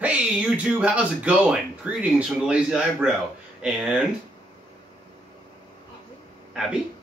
Hey YouTube, how's it going? Greetings from the Lazy Eyebrow and Abby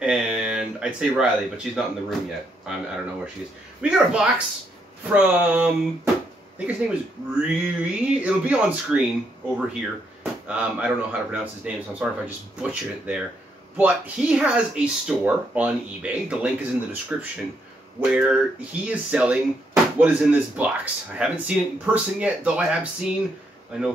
and I'd say Riley, but she's not in the room yet. I'm, I don't know where she is. We got a box from I think his name is Rui. It'll be on screen over here. Um, I don't know how to pronounce his name, so I'm sorry if I just butchered it there. But he has a store on eBay. The link is in the description where he is selling what is in this box. I haven't seen it in person yet, though I have seen, I know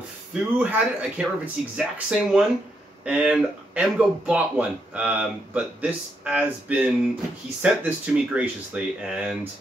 Thew had it. I can't remember if it's the exact same one. And Emgo bought one. Um, but this has been, he sent this to me graciously and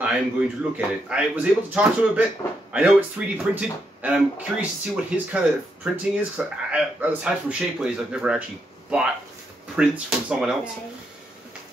I'm going to look at it. I was able to talk to him a bit. I know it's 3D printed and I'm curious to see what his kind of printing is. Cause I, I, aside from Shapeways, I've never actually bought prints from someone else.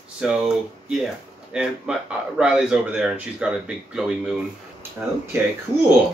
So, yeah. And my uh, Riley's over there, and she's got a big glowing moon. Okay, cool.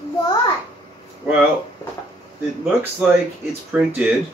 What? Well, it looks like it's printed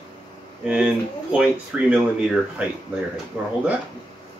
in 0.3 millimeter height, layer height. You want to hold that?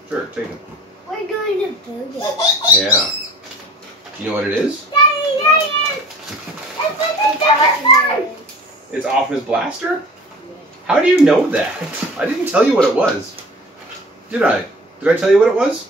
Sure, take it. We're going to build it. Yeah. Do you know what it is? Daddy, Daddy! It's! It's Optimus Blaster? How do you know that? I didn't tell you what it was. Did I? Did I tell you what it was?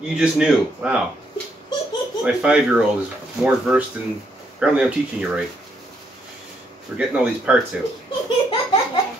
You just knew. Wow. My five-year-old is more versed in. Apparently, I'm teaching you right. We're getting all these parts out.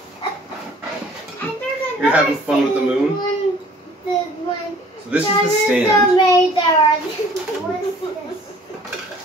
You're having fun with the moon? One, the one. So this is the stand. made that. What is this?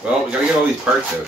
Well, we gotta get all these parts out.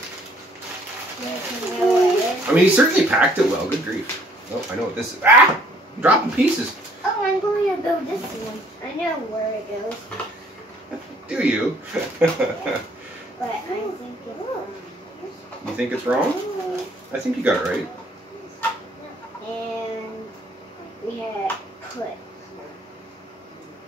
I mean, he certainly packed it well. Good grief. Oh, I know what this is. Ah! Dropping pieces. Oh, I'm going to build this one. I know where it goes, Do you? but I think it's. wrong. you think it's wrong? I think you got it right. And we had put.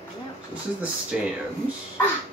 So this is the stand. Ah.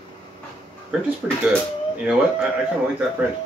Print is pretty good. You know what? I, I kind of like that print.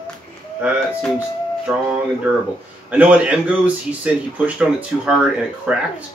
That seems strong and durable. I know on Emgo's, he said he pushed on it too hard and it cracked.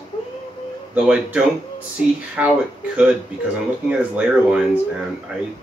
Though I don't see how it could because I'm looking at his layer lines and I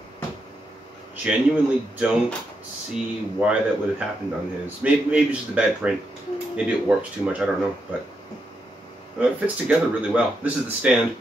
genuinely don't see why that would have happened on his. Maybe, maybe it's just a bad print. Maybe it warped too much. I don't know. But uh, it fits together really well. This is the stand.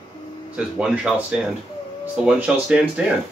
It says one shall stand. It's the one shall stand stand.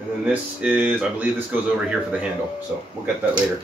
And then this is, I believe this goes over here for the handle. So we'll get that later.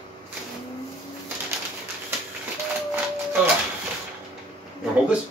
You wanna hold this?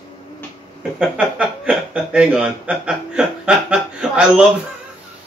Hang on. I love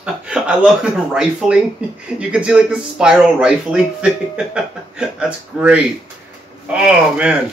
I love the rifling. You can see like the spiral rifling thing. That's great. Oh man.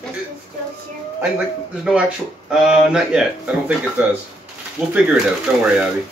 Does this go here? I like there's no actual uh not yet. I don't think it does. We'll figure it out. Don't worry, Abby.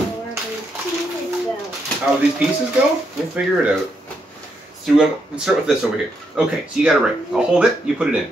Where these pieces go? How do these pieces go? We'll figure it out. So we're gonna, let's start with this over here. Okay, so you got it right. I'll hold it, you put it in.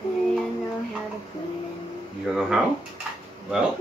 I don't know how to put it in. You don't know how? Well,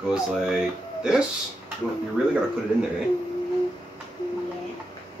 goes like this. You really gotta put it in there, eh?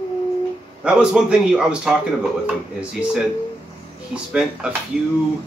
Yeah. That was one thing he, I was talking about with him, is he said he spent a few,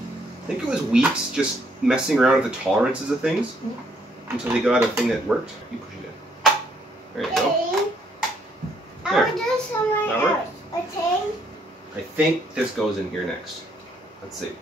I think it was weeks, just messing around with the tolerances of things until he got a thing that worked. You push it in. There you go. Hey, I There. want to do somewhere That work? else. Okay. I think this goes in here next. Let's see.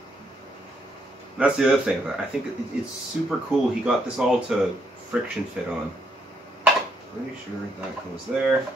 That's the other thing. I think it, it's super cool. He got this all to friction fit on. Pretty sure that goes there.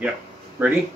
Yep. Ready?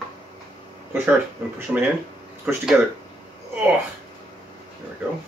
Push hard. I'm gonna push on my hand. Let's push together. Oh. There we go.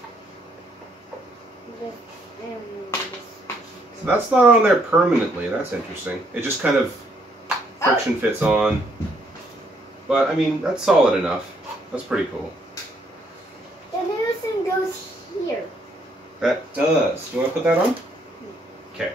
This, and this. So that's not on there permanently. That's interesting. It just kind of friction fits on. But I mean, that's solid enough. That's pretty cool. The loosen goes here. That does. You want to put that on? Okay.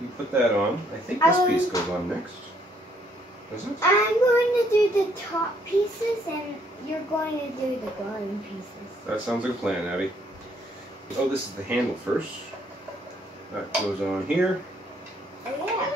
You put that on. I think this Um, piece goes on next. Does it? I'm going to do the top pieces, and you're going to do the bottom pieces. That sounds like a plan, Abby. Oh, this is the handle first. That goes on here. Oh, yeah.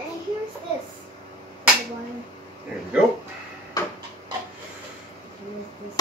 And, and here's this. For the bottom. There we go. Here's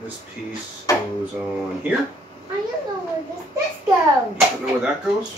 this piece goes on here. I don't know where this this goes. Don't know where that goes.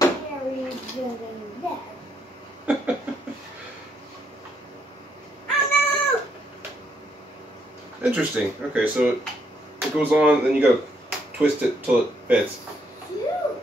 Harry's doing that. Interesting. Okay, so it, goes on, then you gotta twist it till it fits. no!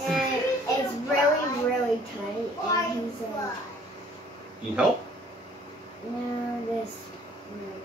And it's really, really tight. And he's like, Need help? no, this. It's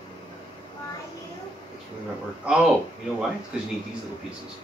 really not working. Oh, you know why? It's because you need these little pieces.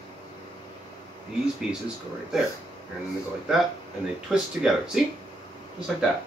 These pieces go right there. And then they go like that, and they twist together. See? Just like that.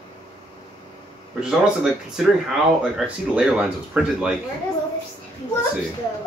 Which is honestly, like, considering how, like, I see the layer lines, it was printed like, Where does this Let's see. go?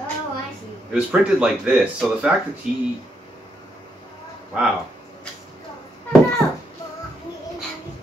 Oh, I see. it was printed like this, so the fact that he, wow, Oh no!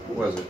what was it?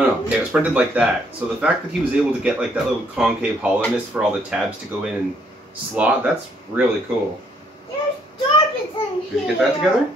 Oh no, okay, it was printed like that. So the fact that he was able to get like that little concave hollowness for all the tabs to go in and slot, that's really cool. There's garbage in here. Did you get that together?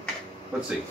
Let's see.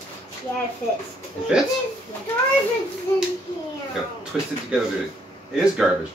Yeah, it fits. It fits? There's garbage in here. Got twisted together. It is garbage.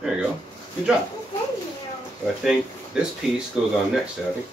There you go. Good job. What's in here? So I think this piece goes on next, Abby.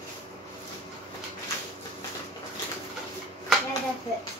Yeah, that fits.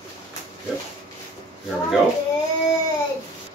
There we go. Oh,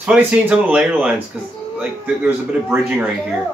It's funny seeing some of the layer lines because like th- there's a bit of bridging right here,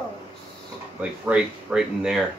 like right right in there.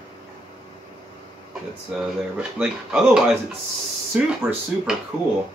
It's uh, there, but like otherwise it's super super cool.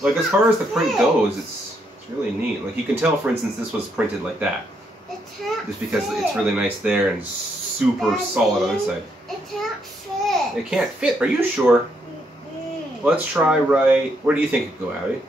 Like as far as the print goes, it's it's really neat. Like you can tell, for instance, this was printed like that, just because it's really nice there and super solid on this side. It can't fit. It can't fit. Are you sure? Let's try right. Where do you think it go, Abby?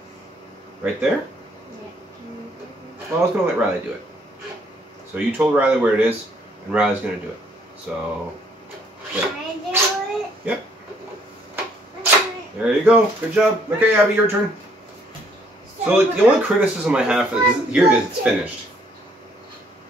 Right there? Well, I was gonna let Riley do it. So you told Riley where it is, and Riley's gonna do it. So Can I do it? Yep. Okay. there you go. Good job. Okay, Abby, your turn. So like, the only criticism I have for this, is- here it is. It's finished,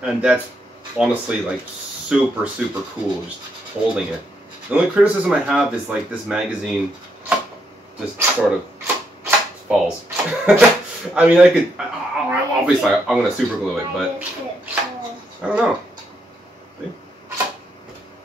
and that's honestly like super super cool. Just holding it. The only criticism I have is like this magazine just sort of falls. I mean, I could I, obviously I'm gonna super glue it, but? I don't know. See?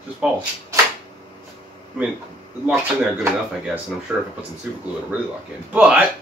Just falls. I mean, it locks in there good enough, I guess, and I'm sure if I put some super glue, it'll really lock in. But,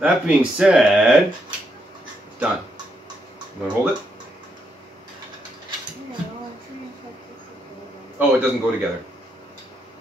that being said, it's done. You wanna hold it? Oh, it doesn't go together.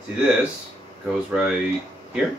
See, this goes right here.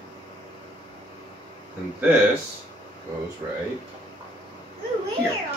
And this goes right. Here.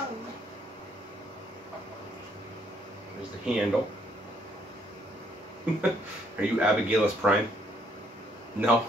There's the handle. are you Abigailus Prime? No.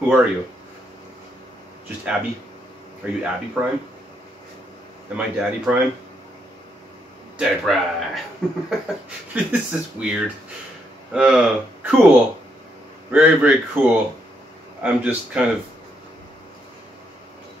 Who are you? Just Abby? Are you Abby Prime? Am I Daddy Prime? Daddy Prime. this is weird. Uh, cool. Very, very cool. I'm just kind of.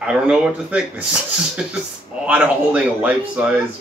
I don't know what to think. This is just odd holding a life size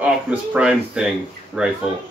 Optimus Prime thing rifle.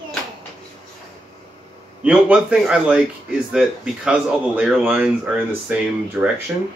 You know, one thing I like is that because all the layer lines are in the same direction,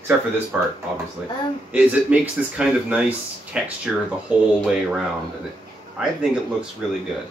except for this part, obviously, Um, is it makes this kind of nice texture the whole way around, and it, I think it looks really good.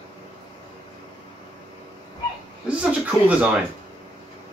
This is such a cool design,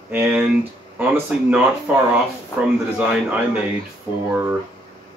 and honestly, not far off from the design I made for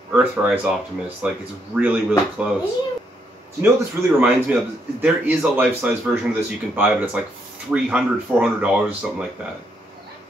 Earthrise Optimus. Like, it's really, really close. Do you know what this really reminds me of? There is a life-size version of this you can buy, but it's like $300, $400 or something like that.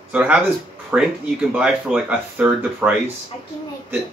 So to have this print you can buy for like a third the price, I can make That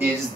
is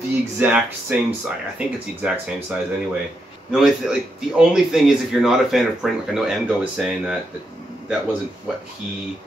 the exact same size. I think it's the exact same size anyway. The only th- like the only thing is if you're not a fan of print, like I know Emgo was saying that that, that wasn't what he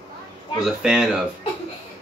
was a fan of.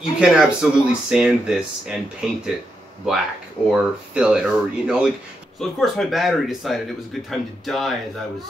You can absolutely sand this and paint it black or fill it or you know like. So of course my battery decided it was a good time to die as I was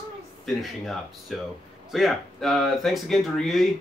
finishing up. So so yeah. Uh, thanks again to Rui,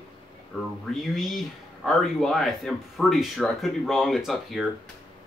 or Rui, R U I. I th- I'm pretty sure. I could be wrong. It's up here.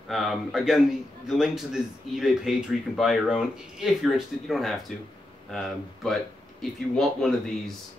Um, again, the, the link to this eBay page where you can buy your own. If you're interested, you don't have to. Um, but if you want one of these,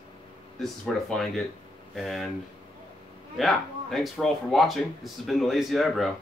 this is where to find it. And yeah, thanks for all for watching. This has been the Lazy Eyebrow.